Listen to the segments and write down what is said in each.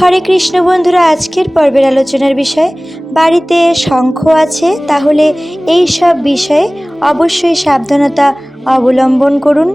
হরে কৃষ্ণ বন্ধুরা, আজকের পর্বের আলোচনার বিষয়, বাড়িতে শঙ্খ আছে, তাহলে এই সব বিষয়ে অবশ্যই সাবধানতা অবলম্বন করুন।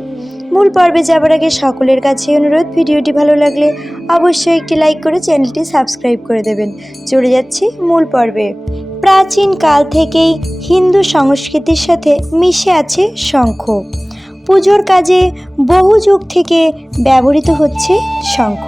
মূল পর্বে যাবার আগে সকলের কাছে অনুরোধ, ভিডিওটি ভালো লাগলে অবশ্যই একটি লাইক করে চ্যানেলটি সাবস্ক্রাইব করে দেবেন। চলে যাচ্ছি মূল পর্বে। প্রাচীন কাল থেকেই হিন্দু সংস্কৃতির সাথে মিশে আছে শঙ্খ। পুজোর কাজে বহু যুগ থেকে ব্যবহৃত হচ্ছে শঙ্খ।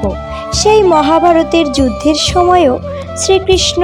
সেই মহাভারতের যুদ্ধের সময়ও শ্রীকৃষ্ণ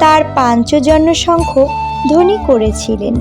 তার পাঞ্চজন্য শঙ্খ ধ্বনি করেছিলেন।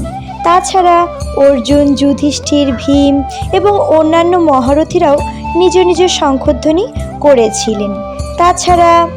তাছাড়া অর্জুন, যুধিষ্ঠির, ভীম এবং অন্যান্য মহারথীরাও নিজ নিজ শঙ্খধ্বনি করেছিলেন। তাছাড়া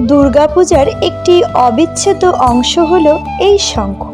দুর্গাপূজার একটি অবিচ্ছেদ্য অংশ হলো এই শঙ্খ।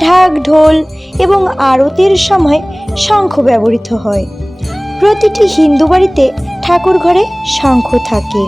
ঢাক, ঢোল এবং আরতির সময় শঙ্খ ব্যবহৃত হয়। প্রতিটি হিন্দু বাড়িতে ঠাকুর ঘরে শঙ্খ থাকে।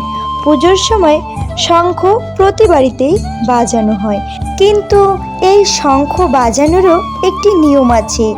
পুজোর সময় শঙ্খ প্রতি বাড়িতেই বাজানো হয়। কিন্তু এই শঙ্খ বাজানোরও একটি নিয়ম আছে।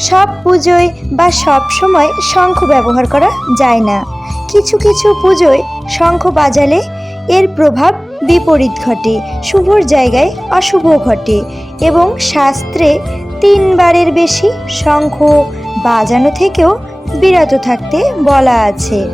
সব পুজোয় বা সব সময় শঙ্খ ব্যবহার করা যায় না। কিছু কিছু পুজোয় শঙ্খ বাজালে এর প্রভাব বিপরীত ঘটে, শুভর জায়গায় অশুভ ঘটে এবং শাস্ত্রে তিনবারের বেশি শঙ্খ বাজানো থেকেও বিরত থাকতে বলা আছে।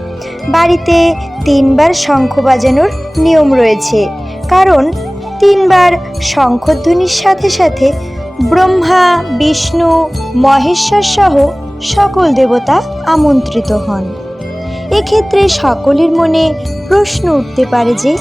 বাড়িতে তিনবার শঙ্খ বাজানোর নিয়ম রয়েছে। কারণ তিনবার শঙ্খধ্বনির সাথে সাথে ব্রহ্মা, বিষ্ণু, মহেশ্বর সহ সকল দেবতা আমন্ত্রিত হন। এক্ষেত্রে সকলের মনে প্রশ্ন উঠতে পারে যে,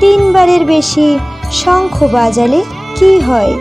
তিনবারের বেশি শঙ্খ বাজালে কি হয়?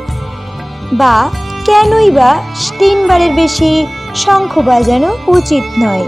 বা কেনই বা তিনবারের বেশি শঙ্খ বাজানো উচিত নয়।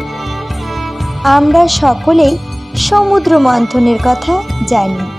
আমরা সকলেই সমুদ্র মন্থনের কথা জানি।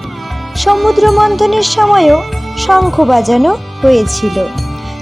সমুদ্র মন্থনের সময়ও শঙ্খ বাজানো হয়েছিল।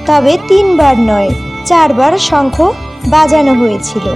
তবে তিনবার নয়, চারবার শঙ্খ বাজানো হয়েছিল।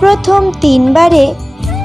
প্রথম তিনবারে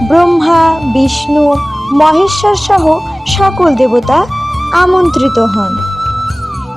ব্রহ্মা, বিষ্ণু, মহেশ্বর সহ সকল দেবতা আমন্ত্রিত হন।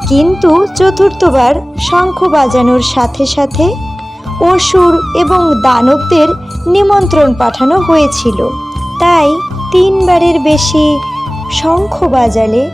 কিন্তু চতুর্থবার শঙ্খ বাজানোর সাথে সাথে অসুর এবং দানবদের নিমন্ত্রণ পাঠানো হয়েছিল। তাই তিনবারের বেশি শঙ্খ বাজালে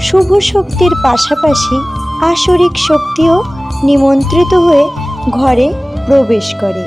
শুভ শক্তির পাশাপাশি আসরিক শক্তিও নিমন্ত্রিত হয়ে ঘরে প্রবেশ করে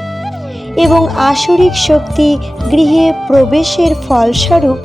এবং আসরিক শক্তি গৃহে প্রবেশের ফলস্বরূপ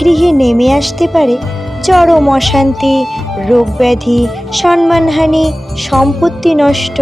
গৃহে নেমে আসতে পারে চরম অশান্তি রোগব্যাধি সম্মানহানি, সম্পত্তি নষ্ট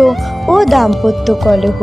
ও দাম্পত্য কলহ।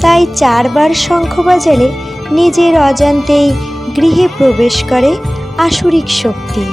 তাই চারবার শঙ্খ বাজালে নিজের অজান্তেই গৃহে প্রবেশ করে আসরিক শক্তি।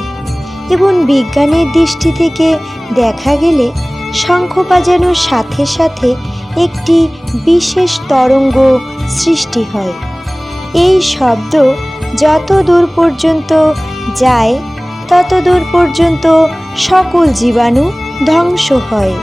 এবং বিজ্ঞানের দৃষ্টি থেকে দেখা গেলে শঙ্খ বাজানোর সাথে সাথে একটি বিশেষ তরঙ্গ সৃষ্টি হয়। এই শব্দ যত দূর পর্যন্ত যায় তত দূর পর্যন্ত সকল জীবাণু ধ্বংস হয়।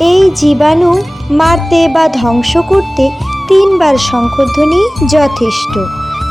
এই জীবাণু মারতে বা ধ্বংস করতে তিনবার শঙ্খধ্বনি যথেষ্ট।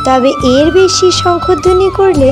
তবে এর বেশি শঙ্খধ্বনি করলে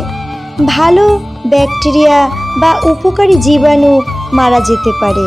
ভালো ব্যাকটেরিয়া বা উপকারী জীবাণু মারা যেতে পারে।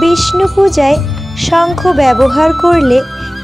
বিষ্ণু পূজায় শঙ্খ ব্যবহার করলে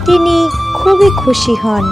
তিনি খুবই খুশি হন।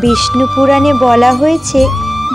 বিষ্ণু পুরাণে বলা হয়েছে,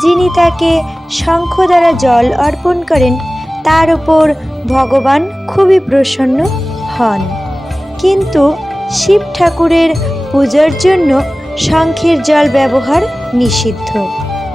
যিনি তাকে শঙ্খ দ্বারা জল অর্পণ করেন, তার উপর ভগবান খুবই প্রসন্ন হন। কিন্তু শিব ঠাকুরের পূজার জন্য শঙ্খের জল ব্যবহার নিষিদ্ধ।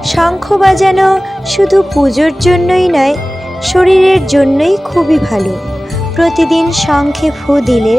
শঙ্খ বাজানো শুধু পুজোর জন্যই নয়, শরীরের জন্যই খুবই ভালো। প্রতিদিন শঙ্খে ফু দিলে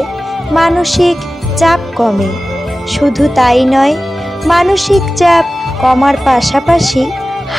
মানসিক চাপ কমে। শুধু তাই নয়, মানসিক চাপ কমার পাশাপাশি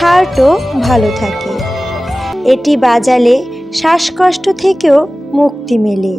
হার্টও ভালো থাকে। এটি বাজালে শ্বাসকষ্ট থেকেও মুক্তি মেলে।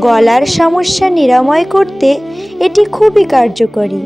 গলার সমস্যা নিরাময় করতে এটি খুবই কার্যকরী।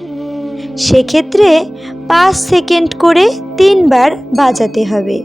সেক্ষেত্রে পাঁচ সেকেন্ড করে তিনবার বাজাতে হবে।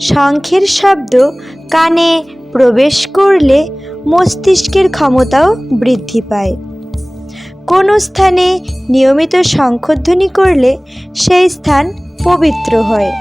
শঙ্খের শব্দ কানে প্রবেশ করলে মস্তিষ্কের ক্ষমতাও বৃদ্ধি পায়। কোনো স্থানে নিয়মিত শঙ্খধ্বনি করলে সেই স্থান পবিত্র হয়।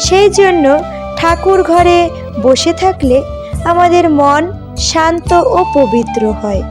সেই জন্য ঠাকুর ঘরে বসে থাকলে আমাদের মন শান্ত ও পবিত্র হয়।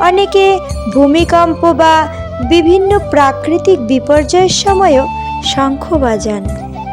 অনেকে ভূমিকম্প বা বিভিন্ন প্রাকৃতিক বিপর্যয়ের সময়ও শঙ্খ বাজান।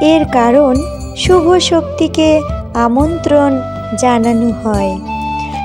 এর কারণ শুভ শক্তিকে আমন্ত্রণ জানানো হয়।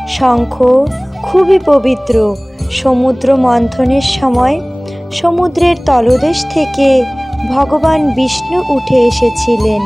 শঙ্খ খুবই পবিত্র। সমুদ্র মন্থনের সময় সমুদ্রের তলদেশ থেকে ভগবান বিষ্ণু উঠে এসেছিলেন।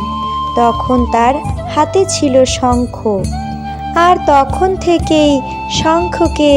তখন তার হাতে ছিল শঙ্খ। আর তখন থেকেই শঙ্খকে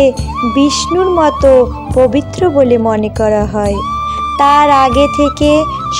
বিষ্ণুর মতো পবিত্র বলে মনে করা হয়। তার আগে থেকে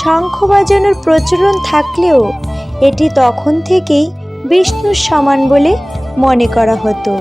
শঙ্খ বাজানোর প্রচলন থাকলেও এটি তখন থেকেই বিষ্ণুর সমান বলে মনে করা হতো।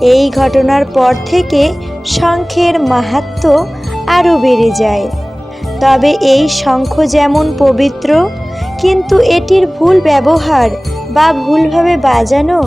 এই ঘটনার পর থেকে শঙ্খের মাহাত্ম্য আরও বেড়ে যায়। তবে এই শঙ্খ যেমন পবিত্র, কিন্তু এটির ভুল ব্যবহার বা ভুলভাবে বাজানো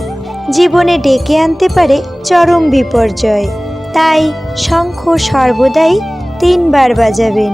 জীবনে ডেকে আনতে পারে চরম বিপর্যয়। তাই শঙ্খ সর্বদাই তিনবার বাজাবেন।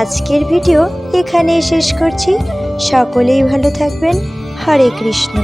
আজকের ভিডিও এখানেই শেষ করছি। সকলেই ভালো থাকবেন। হরে কৃষ্ণ।